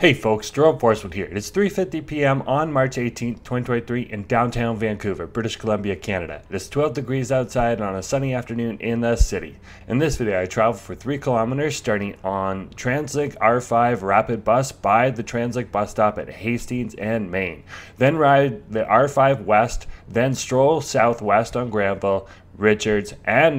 Hey folks, Jerome Forestwood here. It's 3:50 p.m. on March 18, 2023 in downtown Vancouver, British Columbia, Canada. It is 12 degrees outside on a sunny afternoon in the city. In this video, I traveled for 3 kilometers starting on TransLink R5 Rapid Bus by the TransLink bus stop at Hastings and Main. Then ride the R5 West, then stroll southwest on Granville, Richards, and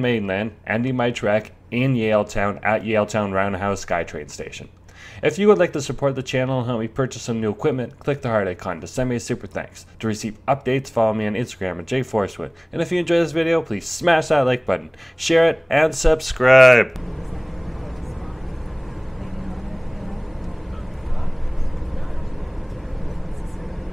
Mainland, ending my trek in Yaletown at Yaletown Roundhouse SkyTrain Station. If you would like to support the channel and help me purchase some new equipment, click the heart icon to send me a super thanks. To receive updates, follow me on Instagram at jforestwood. And if you enjoy this video, please smash that like button, share it, and subscribe.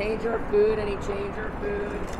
Change our food, any change our food?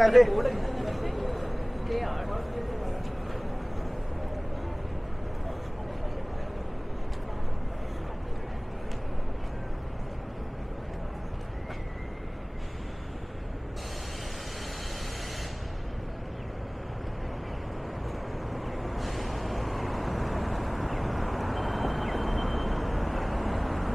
干杯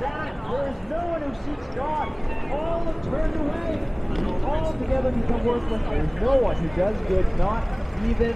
There is no one who seeks God. All have turned away. All together become worthless. There is no one who does good, not even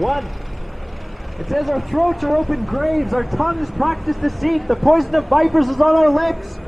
one. It says our throats are open graves, our tongues practice deceit, the poison of vipers is on our lips.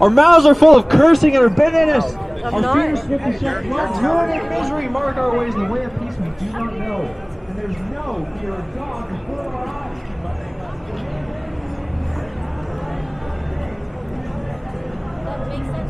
Our mouths are full of cursing and our bitterness. Our not. feet are swiftly shed blood. Ruin and misery mark our ways. The way of peace we do not know. And there's no fear of God before our makes sense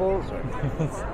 What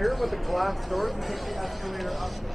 here with the glass doors and take the escalator up. fingers.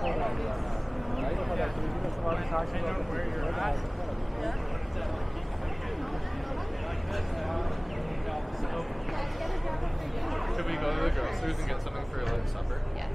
Could we go to the groceries and get something for like supper? Yes.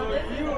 So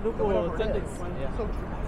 That's